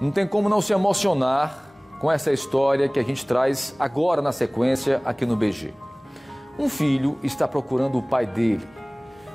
Não tem como não se emocionar com essa história que a gente traz agora na sequência aqui no BG. Um filho está procurando o pai dele.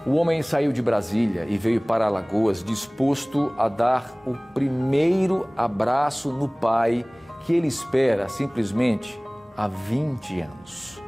O homem saiu de Brasília e veio para Alagoas disposto a dar o primeiro abraço no pai que ele espera simplesmente há 20 anos.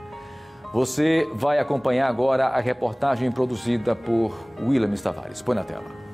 Você vai acompanhar agora a reportagem produzida por William Tavares. Põe na tela.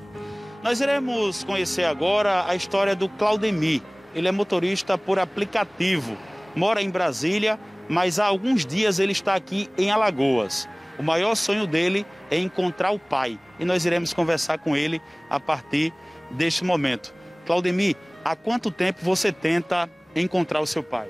Nós iremos conhecer agora a história do Claudemir. Ele é motorista por aplicativo, mora em Brasília, mas há alguns dias ele está aqui em Alagoas. O maior sonho dele é encontrar o pai e nós iremos conversar com ele a partir deste momento. Claudemir, há quanto tempo você tenta encontrar o seu pai?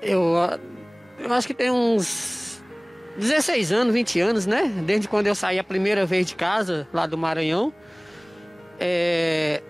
Eu, eu acho que tem uns 16 anos, 20 anos, né? Desde quando eu saí a primeira vez de casa, lá do Maranhão. É,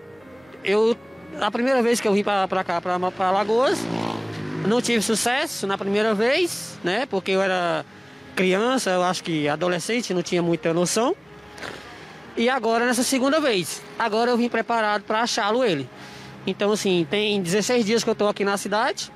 eu, a primeira vez que eu vim para cá, para Alagoas, não tive sucesso na primeira vez, né? Porque eu era criança, eu acho que adolescente, não tinha muita noção. E agora nessa segunda vez, agora eu vim preparado para achá-lo ele. Então assim, tem 16 dias que eu estou aqui na cidade,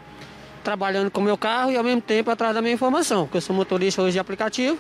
trabalhando com meu carro e ao mesmo tempo atrás da minha informação, porque eu sou motorista hoje de aplicativo.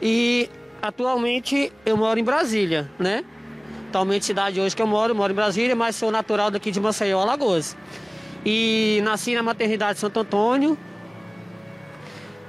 E atualmente eu moro em Brasília, né? Atualmente cidade hoje que eu moro, eu moro em Brasília, mas sou natural daqui de Maceió, Alagoas. E nasci na maternidade Santo Antônio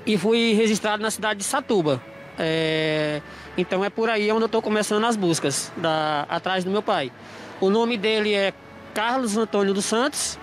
e fui registrado na cidade de Satuba. É, então é por aí onde eu estou começando as buscas, da, atrás do meu pai. O nome dele é Carlos Antônio dos Santos.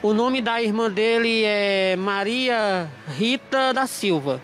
O nome da irmã dele é Maria Rita da Silva.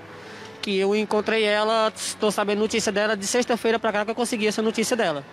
Que eu encontrei ela, estou sabendo notícia dela de sexta-feira para cá que eu consegui essa notícia dela.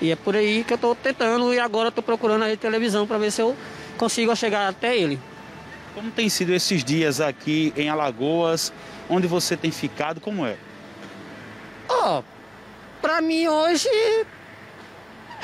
E é por aí que eu estou tentando e agora estou procurando a televisão para ver se eu consigo chegar até ele. Como tem sido esses dias aqui em Alagoas, onde você tem ficado, como é? Ó, oh, para mim hoje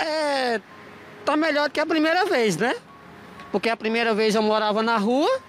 é tá melhor que a primeira vez, né? Porque a primeira vez eu morava na rua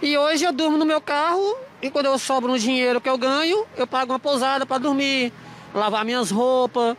e hoje eu durmo no meu carro e quando eu sobro um dinheiro que eu ganho, eu pago uma pousada para dormir, lavar minhas roupas,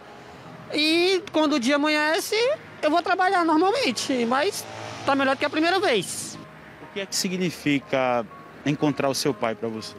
e quando o dia amanhece, eu vou trabalhar normalmente, mas tá melhor que a primeira vez. O que é que significa encontrar o seu pai para você?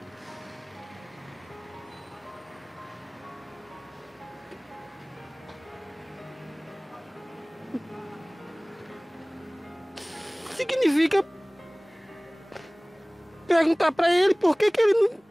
Significa perguntar para ele por que, que ele não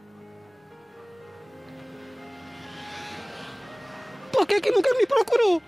Por que, que nunca me procurou?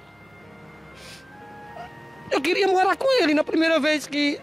Eu queria morar com ele na primeira vez que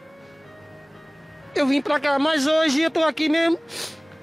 eu vim pra cá, mas hoje eu tô aqui mesmo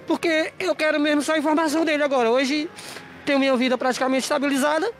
porque eu quero mesmo só a informação dele agora. Hoje tenho minha vida praticamente estabilizada,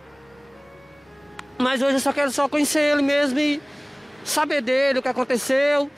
mas hoje eu só quero só conhecer ele mesmo e saber dele, o que aconteceu,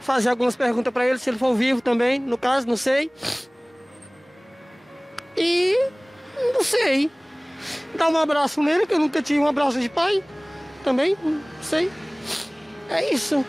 fazer algumas perguntas para ele, se ele for vivo também, no caso, não sei. E não sei. Dar um abraço nele, que eu nunca tive um abraço de pai. Também, não sei. É isso.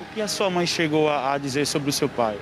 O que a sua mãe chegou a, a dizer sobre o seu pai?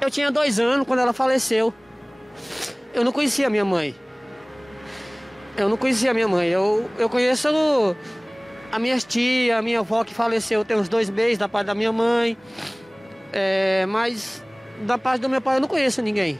Eu tinha dois anos quando ela faleceu. Eu não conhecia minha mãe. Eu não conhecia minha mãe. Eu, eu conheço a minha tia, a minha avó que faleceu tem uns dois meses da parte da minha mãe. É, mas da parte do meu pai eu não conheço ninguém.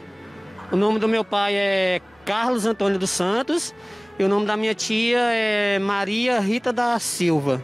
O nome do meu pai é Carlos Antônio dos Santos e o nome da minha tia é Maria Rita da Silva.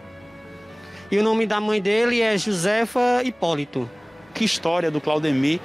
E o nome da mãe dele é Josefa Hipólito. Que história do Claudemir,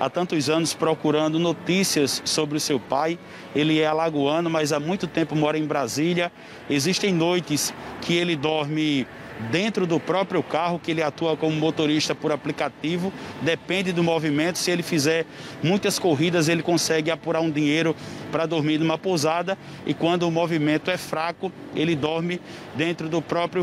há tantos anos procurando notícias sobre o seu pai. Ele é alagoano, mas há muito tempo mora em Brasília. Existem noites que ele dorme dentro do próprio carro, que ele atua como motorista por aplicativo, depende do movimento. Se ele fizer muitas corridas, ele consegue apurar um dinheiro para dormir numa pousada e quando o movimento é fraco, ele dorme dentro do próprio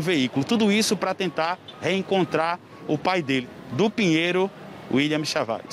veículo. Tudo isso para tentar reencontrar o pai dele, do Pinheiro, William Chavares.